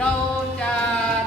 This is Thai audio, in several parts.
เราจะ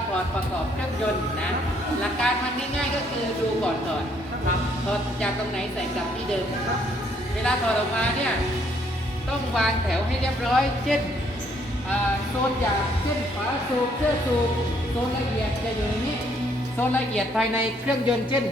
ถอดประกอบเครื่องยนต์นะ หลักการมันง่ายๆก็คือดูก่อนถอดครับถอดจากตรงไหนใส่กลับที่เดิมครับเวลาถอดออกมาเนี่ยต้องวางแถวให้เรียบร้อย เช่นโซนหยาบเช่นฝาสูบเสื้อสูบโซนละเอียดจะอยู่ในนี้โซนละเอียดภายในเครื่องยนต์เช่น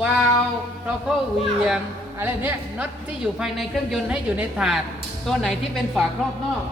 วาล์วเราก็เหวียงอะไรเนี้ยน็อตที่อยู่ภายในเครื่องยนต์ให้อยู่ในถาด ตัวไหนที่เป็นฝาครอบนอก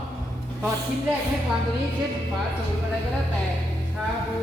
ถอดชิ้นแรกให้ควางตรงนี้เช่นฝาสูบอะไรก็แล้วแต่คาบู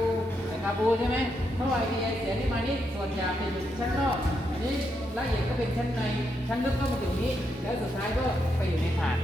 แต่คาบูใช่ไหมเท่าไหร่ดีไอเสียนี่มานี่ส่วนหยาบจะอยู่ชั้นนอกอันนี้ละเอียดก็เป็นชั้นในชั้นลึกก็มาอยู่นี้ แล้วสุดท้ายก็ไปอยู่ในถาด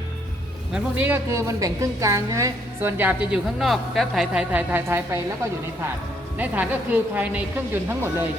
เหมือนพวกนี้ก็คือมันแบ่งครึ่งกลางใช่ไหมส่วนหยาบจะอยู่ข้างนอก แล้วถ่ายถ่ายถ่ายถ่ายถ่ายไปแล้วก็อยู่ในถาด ในถาดก็คือภายในเครื่องยนต์ทั้งหมดเลย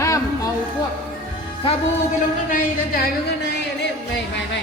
ห้ามเอาพวกคาบูไปลงข้างในแล้วจ่ายไปข้างในอันนี้ไม่ไม่ไม่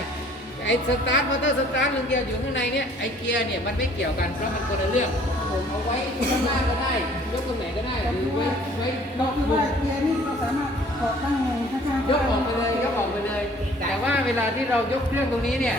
ไอสตาร์ทมอเตอร์สตาร์ทเรื่อ เดียวอยู่ข้างในเนี่ยไอเกียร์เนี่ยมันไม่เกี่ยวกันเพราะมันคนละเรื่องผมเอาไว้ข้างหน้าก็ได้ยกตรงไหนก็ได้หรือไว้ไว้นอกคือวว่าเกียร์นี่เราสามารถถอดตั้งในข้างๆยกออกไปเลยยกออกไปเลย แต่ว่าเวลาที่เรายกเครื่องตรงนี้เนี่ย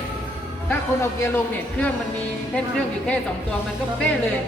ถ้าคุณเอาเกียร์ลงเนี่ยเครื่องมันมีแค่เครื่องอยู่แค่สองตัวมันก็เป๊ะเลย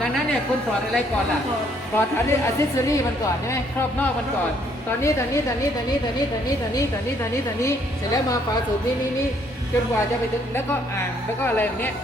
ดังนั้นเนี่ยคุณถอดอะไรก่อนล่ะถอดอันนี้อัซเซอรี่มันก่อนใช่ไหมครอบนอกมันก่อน ตอนนี้ตอนนี้ตอนนี้ตอนนี้ตอนนี้ตอนนี้ตอนนี้ตอนนี้ตอนนี้ตอนนี้เสร็จแล้วมาฝาสูบนี่นี่นี่ จนกว่าจะไปถึงแล้วก็อ่างแล้วก็อะไรแบบเนี้ย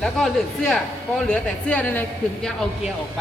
แล้วก็เหลือเสื้อพอเหลือแต่เสื้อนั่นแหละถึงจะเอาเกียร์ออกไป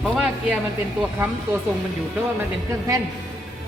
เพราะว่าเกียร์มันเป็นตัวค้ำตัวทรงมันอยู่เพราะว่ามันเป็นเครื่องแท่น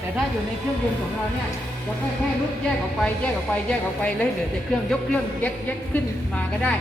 แต่ถ้าอยู่ในเครื่องยนต์ของเราเนี่ยเราแค่แค่รุดแยกออกไปแยกออกไปแยกออกไปแล้วเหลือแต่เครื่องยกเครื่องแยกแยกขึ้นมาก็ได้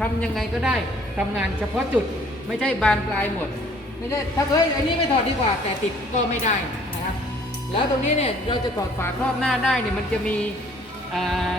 ทำยังไงก็ได้ทำงานเฉพาะจุดไม่ใช่บานปลายหมด ไม่ใช่ถ้าเฮ้ยอันนี้ไม่ถอดดีกว่าแต่ติดก็ไม่ได้นะครับแล้วตรงนี้เนี่ยเราจะถอดฝาครอบหน้าได้เนี่ยมันจะมี อ่า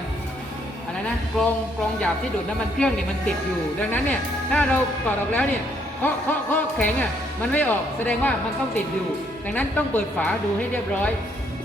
อะไรนะกรองกรองหยาบที่ดูดน้ำมันเครื่องเนี่ยมันติดอยู่ ดังนั้นเนี่ยถ้าเราถอดออกแล้วเนี่ยเคาะเคาะเคาะแข็งอะมันไม่ออกแสดงว่ามันต้องติดอยู่ ดังนั้นต้องเปิดฝาดูให้เรียบร้อย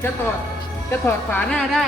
จะถอดจะถอดฝาหน้าได้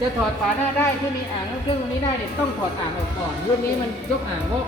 จะถอดฝาหน้าได้ที่มีอ่างเครื่องตรงนี้ได้เนี่ยต้องถอดอ่างออกก่อนรุ่นนี้มันยกอ่างเพราะ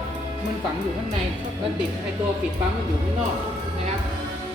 มันฝังอยู่ข้างในมันติดไอตัวปิดปั๊มมันอยู่ข้างนอกนะครับ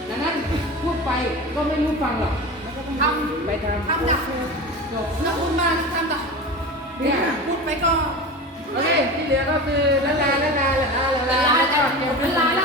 ดังนั้นพูดไปก็ไม่รู้ฟังหรอกทำไปทำทำจ้ะจ นักบุญมากทำต่อเนี่ยพูดไปก็โอเคที่เหลือก็คือละลายละลายละลายละลาละลาละลาย